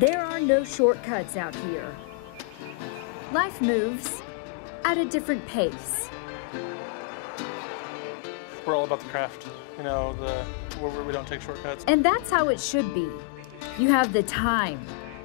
There are no shortcuts out here. Life moves at a different pace. We're all about the craft, you know, the where we don't take shortcuts. And that's how it should be. You have the time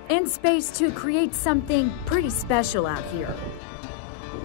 and space to create something pretty special out here.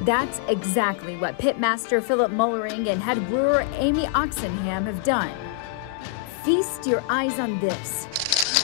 That's exactly what pitmaster Philip Mullering and head brewer Amy Oxenham have done. Feast your eyes on this.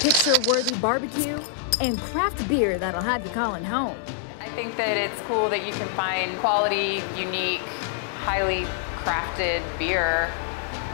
Picture-worthy barbecue and craft beer that'll have you calling home. I think that it's cool that you can find quality, unique, highly crafted beer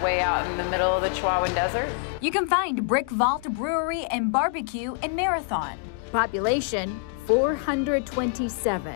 way out in the middle of the Chihuahuan Desert. You can find Brick Vault Brewery and Barbecue in Marathon. Population 427.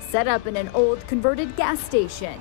Set up in an old converted gas station.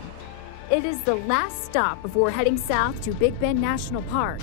It is the last stop before heading south to Big Bend National Park.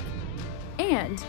And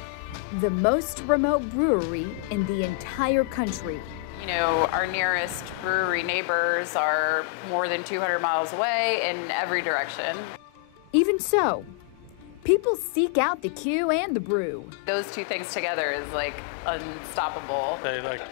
the most remote brewery in the entire country. You know, our nearest brewery neighbors are more than 200 miles away in every direction. Even so, people seek out the Q and the brew. Those two things together is like unstoppable. They like,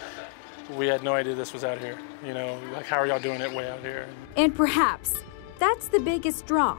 we had no idea this was out here. You know, like how are y'all doing it way out here? And perhaps that's the biggest draw.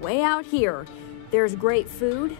Way out here, there's great food,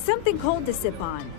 something cold to sip on,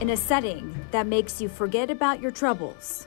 in a setting that makes you forget about your troubles.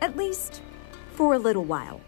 At least for a little while.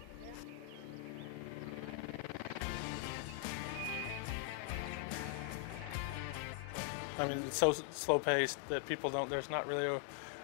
I mean, it's so slow paced that people don't, there's not really a,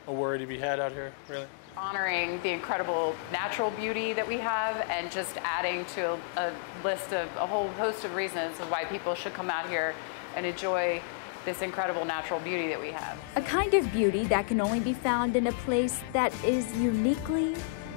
a worry to be had out here, really. Honoring the incredible natural beauty that we have and just adding to a, a list of a whole host of reasons of why people should come out here and enjoy this incredible natural beauty that we have. A kind of beauty that can only be found in a place that is uniquely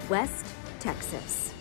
West Texas.